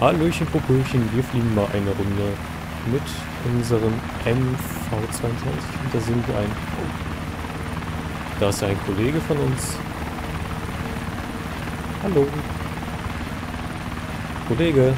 Hallöchen, Popöchen, wir fliegen mal eine Runde mit unserem MV22 und da sind wir ein... Da ist ein Kollege von uns. Hallo. Kollege. Ja,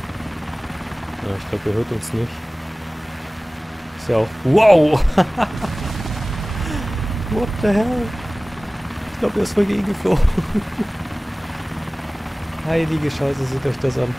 ich glaube, er hört uns nicht. Ist ja auch... Wow! What the hell? Ich glaube, er ist voll gegengeflogen. Heilige Scheiße, seht euch das an.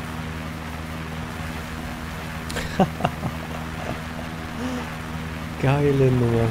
Geile Nummer.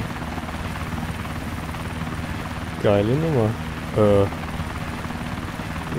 Geile Nummer. Äh.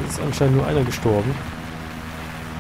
Ist anscheinend nur einer gestorben.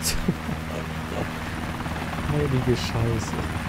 Heilige Scheiße.